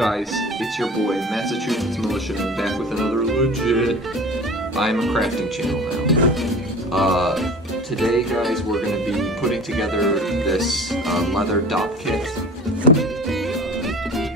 guys? It's your boy, Massachusetts Militiaman, back with another legit I'm a crafting channel now. Uh, today, guys, we're going to be putting together this uh, leather dopp kit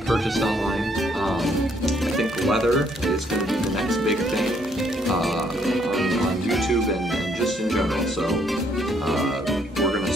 purchased online. Um, I think leather is going to be the next big thing uh, on, on YouTube and, and just in general. So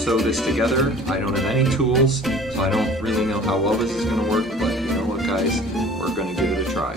sew this together. I don't have any tools, so I don't really know how well this is going to work, but you know what, guys? We're going to give it a try.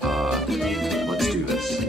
Uh, let's do this.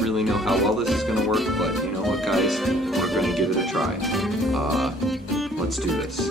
Really know how well this is going to work, but you know what, guys? We're going to give it a try. Uh, let's do this.